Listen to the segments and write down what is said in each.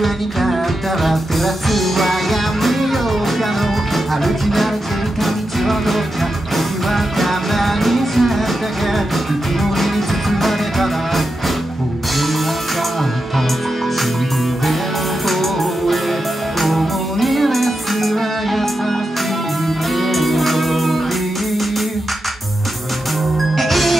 続き不足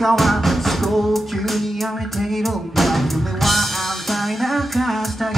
かは思考急にやめているんだ。夢は安泰なかしたが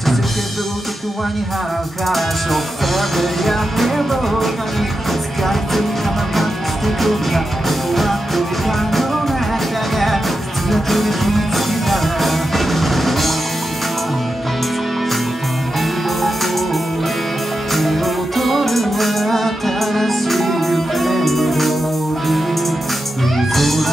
続ける時はに腹からし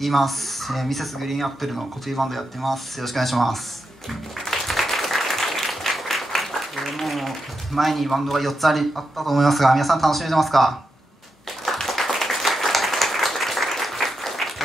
言います、えーミセスグリーンアップルのコピーバンドやってます。よろしくお願いします、えーもう前にバンドが4つありあったと思いますが皆さん楽しめてますか？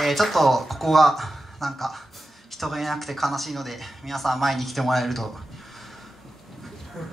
えーちょっとここがなんか人がいなくて悲しいので皆さん前に来てもらえると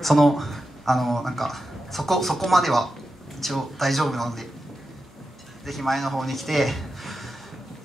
そのあのなんかそこそこまでは一応大丈夫なのでぜひ前の方に来て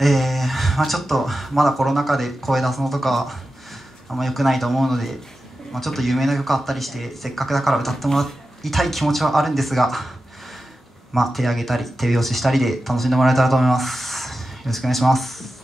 えーまあ、ちょっとまだコロナ禍で声出すのとかあんま良くないと思うので、まあ、ちょっと有名な曲あったりしてせっかくだから歌ってもらいたい気持ちはあるんですが、まあ、手挙げたり手拍子したりで楽しんでもらえたらと思います。よろしくお願いします。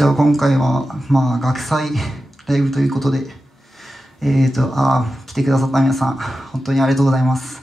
一応今回は、まあ、学祭ライブということで、えー、とあ来てくださった皆さん本当にありがとうございます、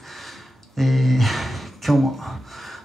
えー今日も、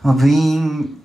まあ、部員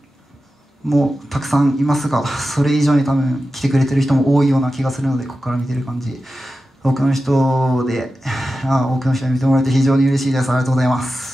もたくさんいますがそれ以上に多分来てくれてる人も多いような気がするのでここから見てる感じ。多くの人であ多くの人に見てもらえて非常に嬉しいです。ありがとうございます。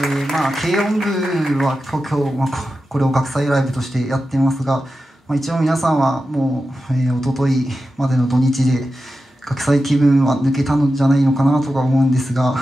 えーまあ軽音部は今日、まあ、これを学祭ライブとしてやってますが、まあ、一応皆さんはもう、えー、一昨日までの土日で学祭気分は抜けたのじゃないのかなとか思うんですが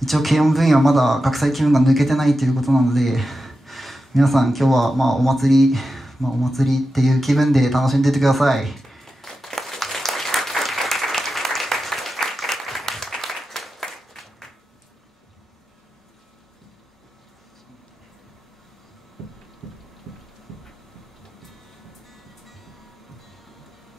一応軽音部員はまだ学祭気分が抜けてないということなので皆さん今日はまお祭り、まあ、お祭りっていう気分で楽しんでってください。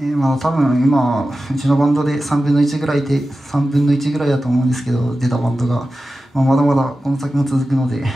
えーまあ多分今うちのバンドで3分の1ぐらいで3分の1ぐらいだと思うんですけど出たバンドが、まあ、まだまだこの先も続くので、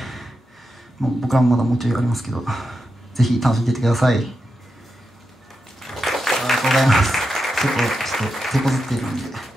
まあ、僕らもまだもうちょいありますけどぜひ楽しんでいってください。ありがとうございます。ちょっとちょっと手こずっているんで。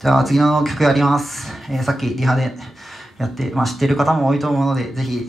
じゃあ次の曲やります、えーさっきリハでやって、まあ、知ってる方も多いと思うのでぜひ、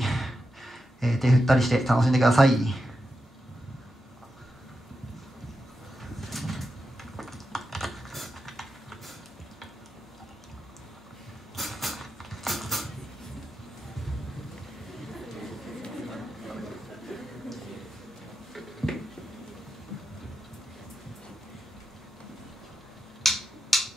えー手振ったりして楽しんでください「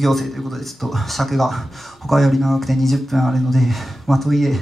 卒業生ということでちょっと尺が他より長くて20分あるので まあとはいえ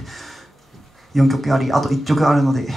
4曲ありあと1曲あるので是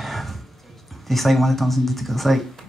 非最後まで楽しんでいってください。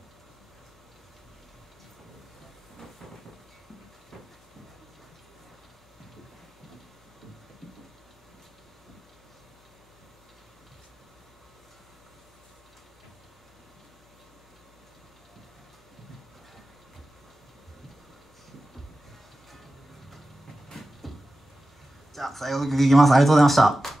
じゃあ最後の曲いきます。ありがとうございました。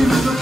Thank you.